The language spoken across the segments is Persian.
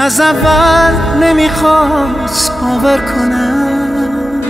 از اول نمی‌خواست باور کنم.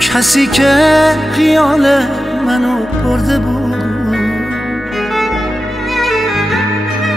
کسی که خیال منو برده بود.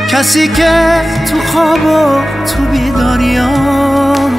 کسی که تو خواب و تو بیداریان.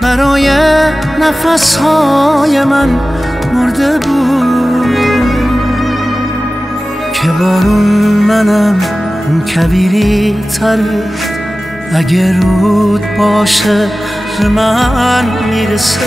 برای نفسهای من مرده بود. منم کبیری تره اگه رود باشه من می‌رسه.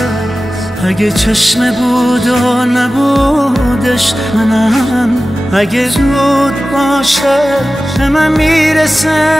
اگه چشم بود و نبودش منم. اگه زود باشه به من می‌رسه.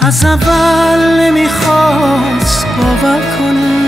از اول نمی‌خواست باور کنم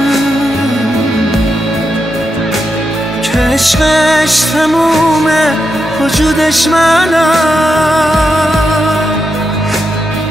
عشقش تموم وجودش منم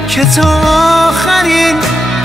که تا آخرین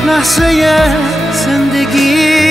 لحظه زندگی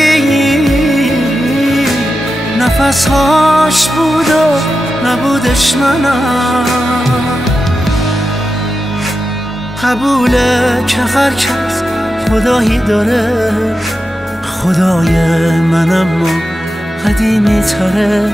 نفسهاش بود و نبودش منم قبوله که هر کس خدایی داره خدای منم و قدیمی تره.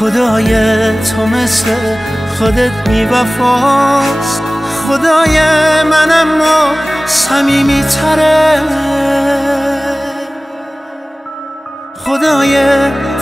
خدای تو مثل خودت میوفاست خدای منم و صمیمی تره. خدای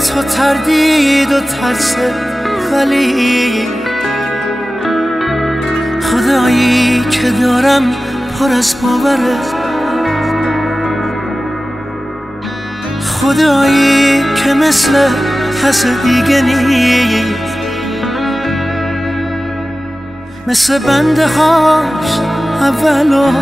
تو تردید و ترس ولی. خدایی که دارم پر از باوره. خدایی که مثل کس دیگه نیست. مثل بنده هاش اول و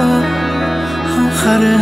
آخره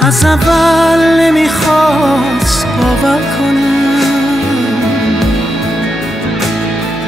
از اول نمی‌خواست باور کنم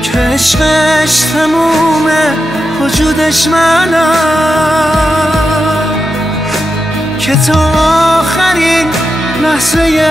که عشقش تموم وجودش منم که تا آخرین لحظه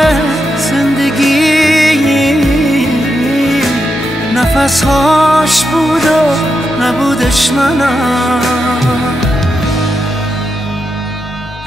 زندگی. نفسهاش بود و نبودش منم.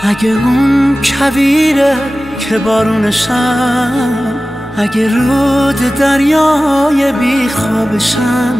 اگه اون کویره که بارونشم اگه رود دریای بیخوابشم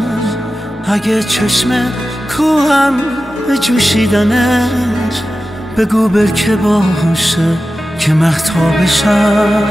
اگه چشم کوهم به جوشیدنش بگو برکه باشه که مختابشم